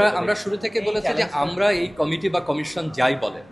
আমরা আমরা শুরু থেকে বলেছি যে আমরা এই কমিটি বা কমিশন যাই বলেন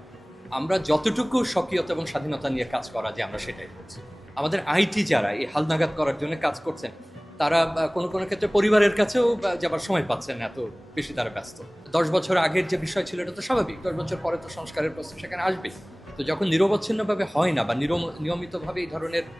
আমরা যতটুকু স্বকীয়তা এবং স্বাধীনতা নিয়ে কাজ করা যে আমরা সেটাই করছি আমাদের আইটি যারা এই হালনাগাদ করার জন্য কাজ করছেন তারা কোনো কোনো ক্ষেত্রে পরিবারের কাছেও যাবার সময় পাচ্ছেন না, এত বেশি তারা ব্যস্ত। দশ বছর আগের যে বিষয় ছিল এটা তো স্বাভাবিক দশ বছর পরে তো সংস্কারের প্রশ্ন সেখানে আসবে তো যখন নিরবচ্ছিন্নভাবে হয় না বা নিয়মিতভাবে এই ধরনের আহ,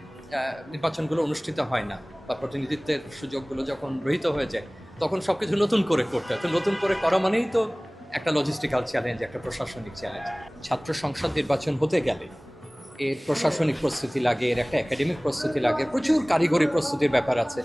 নির্বাচনগুলো অনুষ্ঠিত হয় না বা প্রতিনিধিত্বের সুযোগগুলো যখন রহিত হয়ে যায় তখন সব কিছু নতুন করে করতে হয়। তো নতুন করে করা মানেই তো একটা লজিস্টিক্যাল চ্যালেঞ্জ একটা প্রশাসনিক চ্যালেঞ্জ ছাত্র সংসদ নির্বাচন হতে গেলে এর প্রশাসনিক প্রস্তুতি লাগে, এর একটা একাডেমিক প্রস্তুতি লাগে, প্রচুর কারিগরি প্রস্তুতির ব্যাপার আছে।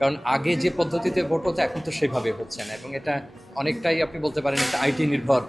কারণ আগে যে পদ্ধতিতে ভোট হতো, এখন তো সেভাবে হচ্ছে না এবং এটা অনেকটাই আপনি বলতে পারেন একটা আইটি নির্ভর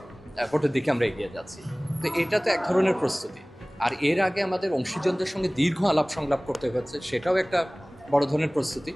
ভোটের দিকে আমরা এগিয়ে যাচ্ছি। তো এটা তো এক ধরনের প্রস্তুতি। আর এর আগে আমাদের অংশীজনদের সঙ্গে দীর্ঘ আলাপ সংলাপ করতে হয়েছে, সেটাও একটা বড় ধরনের প্রস্তুতি।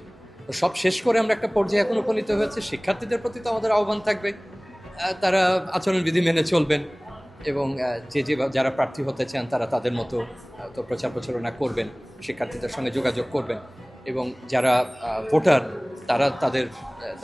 সব শেষ করে আমরা একটা পর্যায়ে এখন উপনীত হয়েছে। শিক্ষার্থীদের প্রতি তো আমাদের আহ্বান থাকবে। তারা আচরণবিধি মেনে চলবেন এবং যে যে যারা প্রার্থী হতে চান, তারা তাদের মতো তো প্রচার প্রচারণা করবেন, শিক্ষার্থীদের সঙ্গে যোগাযোগ করবেন এবং যারা ভোটার, তারা তাদের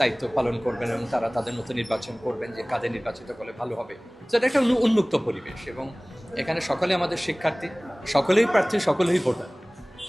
দায়িত্ব পালন করবেন এবং তারা তাদের মতো নির্বাচন করবেন যে কাদের নির্বাচিত করলে ভালো হবে। এটা একটা উন্মুক্ত পরিবেশ এবং এখানে সকলে আমাদের শিক্ষার্থী, সকলেই প্রার্থী, সকলেই ভোটার।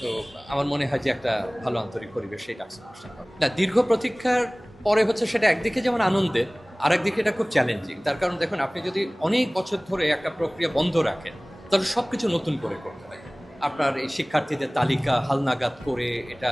তো আমার মনে হয় যে একটা ভালো আন্তরিক পরিবেশ সেই ডাকসু অনুষ্ঠান হবে না, দীর্ঘ প্রতীক্ষার পরে হচ্ছে সেটা একদিকে যেমন আনন্দের আর একদিকে এটা খুব চ্যালেঞ্জিং তার কারণ দেখুন, আপনি যদি অনেক বছর ধরে একটা প্রক্রিয়া বন্ধ রাখেন, তাহলে সব কিছু নতুন করে করতে হয়। আপনার এই শিক্ষার্থীদের তালিকা, হালনাগাদ করে এটা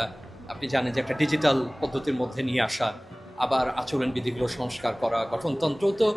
আপনি জানেন যে একটা ডিজিটাল পদ্ধতির মধ্যে নিয়ে আসা, আবার আচরণ বিধিগুলো সংস্কার করা গঠনতন্ত্র তো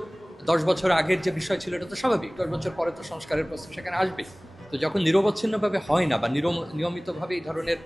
দশ বছর আগের যে বিষয় ছিল, এটা তো স্বাভাবিক। দশ বছর পরে তো সংস্কারের প্রশ্ন সেখানে আসবে তো যখন নিরবচ্ছিন্নভাবে হয় না বা নিয়মিতভাবে এই ধরনের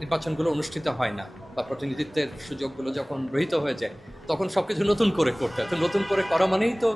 নির্বাচনগুলো অনুষ্ঠিত হয় না বা প্রতিনিধিত্বের সুযোগগুলো যখন রহিত হয়ে যায়, তখন সব কিছু নতুন করে করতে হয়। তো নতুন করে করা মানেই তো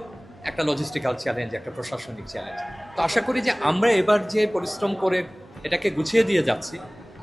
একটা লজিস্টিক্যাল চ্যালেঞ্জ একটা প্রশাসনিক চ্যালেঞ্জ তো আশা করি যে আমরা এবার যে পরিশ্রম করে এটাকে গুছিয়ে দিয়ে যাচ্ছি,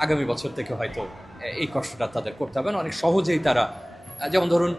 আগামী বছর থেকে হয়তো এই কষ্টটা তাদের করতে হবে। না, অনেক সহজেই তারা যেমন ধরুন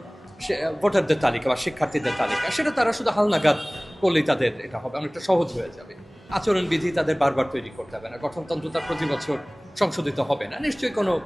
ভোটারদের তালিকা বা শিক্ষার্থীদের তালিকা, সেটা তারা শুধু হালনাগাদ করলেই তাদের এটা হবে, অনেকটা সহজ হয়ে যাবে। আচরণবিধি তাদের বারবার তৈরি করতে হবে না। গঠনতন্ত্র তার প্রতি বছর সংশোধিত হবে না। নিশ্চয়ই কোনো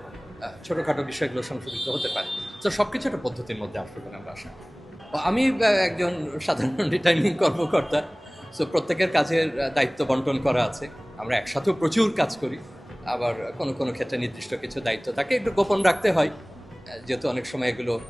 ছোটোখাটো বিষয়গুলো সংশোধিত হতে পারে। তো সব কিছু একটা পদ্ধতির মধ্যে আসবে বলে আমরা আশা আমি একজন সাধারণ রিটার্নিং কর্মকর্তা সো প্রত্যেকের কাজের দায়িত্ব বন্টন করা আছে। আমরা একসাথেও প্রচুর কাজ করি। আবার কোনো কোনো ক্ষেত্রে নির্দিষ্ট কিছু দায়িত্ব থাকে, একটু গোপন রাখতে হয়। যেহেতু অনেক সময় এগুলো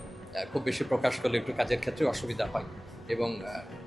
খুব বেশি প্রকাশ করলে একটু কাজের ক্ষেত্রে অসুবিধা হয়। এবং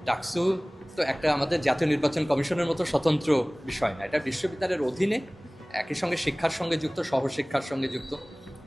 ডাকসু তো একটা আমাদের জাতীয় নির্বাচন কমিশনের মতো স্বতন্ত্র বিষয় না। এটা বিশ্ববিদ্যালয়ের অধীনে একই সঙ্গে শিক্ষার সঙ্গে যুক্ত সহশিক্ষার সঙ্গে যুক্ত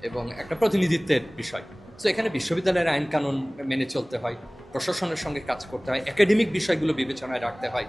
এবং একটা প্রতিনিধিত্বের বিষয়। তো এখানে বিশ্ববিদ্যালয়ের আইন কানুন মেনে চলতে হয় প্রশাসনের সঙ্গে কাজ করতে হয় একাডেমিক বিষয়গুলো বিবেচনায় রাখতে হয়।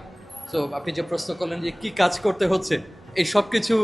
তো আপনি যে প্রশ্ন করলেন যে কি কাজ করতে হচ্ছে এই সব কিছু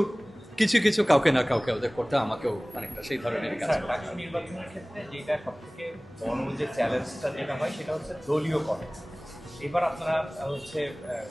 কিছু কিছু কাউকে না কাউকে ওদের করতে আমাকেও অনেকটা সেই ধরনের কাজ নির্বাচনের ক্ষেত্রে যেটা সব থেকে বড় যে চ্যালেঞ্জটা যেটা হয় সেটা হচ্ছে দলীয় করে এবার আপনারা হচ্ছে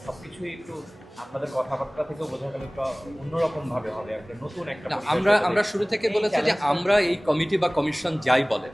সব কিছুই একটু আপনাদের কথাবার্তা থেকেও বোঝা গেল একটু অন্যরকম ভাবে হবে। একটা নতুন একটা আমরা আমরা শুরু থেকে বলেছি যে আমরা এই কমিটি বা কমিশন যাই বলেন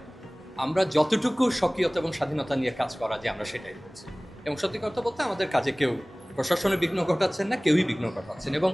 আমরা যতটুকু স্বকীয়তা এবং স্বাধীনতা নিয়ে কাজ করা যে আমরা সেটাই করছি এবং সত্যি কথা বলতে আমাদের কাজে কেউ প্রশাসনে বিঘ্ন ঘটাচ্ছেন না কেউই বিঘ্ন ঘটাচ্ছেন এবং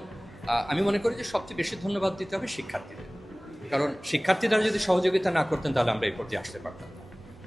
আমি মনে করি যে সবচেয়ে বেশি ধন্যবাদ দিতে হবে শিক্ষার্থীদের। কারণ শিক্ষার্থীরা যদি সহযোগিতা না করতেন তাহলে আমরা এই পর্যায়ে আসতে পারতাম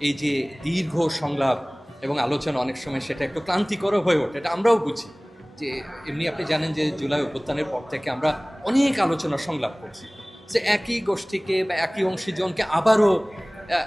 এই যে দীর্ঘ সংলাপ এবং আলোচনা অনেক সময় সেটা একটু ক্লান্তিকরও হয়ে ওঠে, এটা আমরাও বুঝি। যে এমনি আপনি জানেন যে জুলাই অভ্যুত্থানের পর থেকে আমরা অনেক আলোচনা সংলাপ করছি। যে একই গোষ্ঠীকে বা একই অংশীজনকে আবারও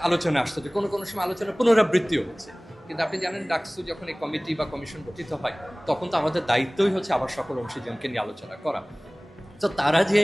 আলোচনা আসতে হচ্ছে। কোনো কোনো সময় আলোচনা পুনরাবৃত্তিও হচ্ছে। কিন্তু আপনি জানেন ডাকসু যখন এই কমিটি বা কমিশন গঠিত হয়, তখন তো আমাদের দায়িত্বই হচ্ছে আবার সকল অংশীজনকে নিয়ে আলোচনা করা। তো তারা যে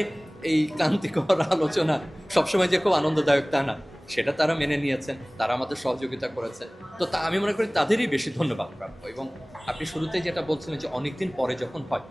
এই ক্লান্তিকর আলোচনা সবসময় যে খুব আনন্দদায়ক তা না। সেটা তারা মেনে নিয়েছেন, তারা আমাদের সহযোগিতা করেছেন। তো তা আমি মনে করি তাদেরই বেশি ধন্যবাদ প্রাপ্য। এবং আপনি শুরুতেই যেটা বলছিলেন যে অনেকদিন পরে যখন হয়,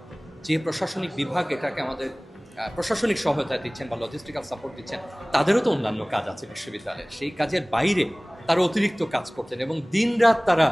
যে প্রশাসনিক বিভাগ এটাকে আমাদের প্রশাসনিক সহায়তা দিচ্ছেন বা লজিস্টিক্যাল সাপোর্ট দিচ্ছেন, তাদেরও তো অন্যান্য কাজ আছে বিশ্ববিদ্যালয়ে। সেই কাজের বাইরে তারা অতিরিক্ত কাজ করছেন এবং দিনরাত তারা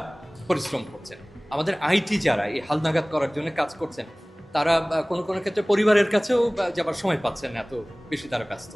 পরিশ্রম করছেন। আমাদের আইটি যারা এই হালনাগাদ করার জন্য কাজ করছেন, তারা কোনো কোনো ক্ষেত্রে পরিবারের কাছেও যাবার সময় পাচ্ছেন না, এত বেশি তারা ব্যস্ত।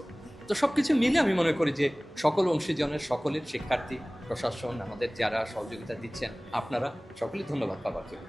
তো সব কিছু মিলে আমি মনে করি যে সকল অংশীজনের সকলের শিক্ষার্থী প্রশাসন আমাদের যারা সহযোগিতা দিচ্ছেন আপনারা সকলেই ধন্যবাদ পাবার যোগ্য।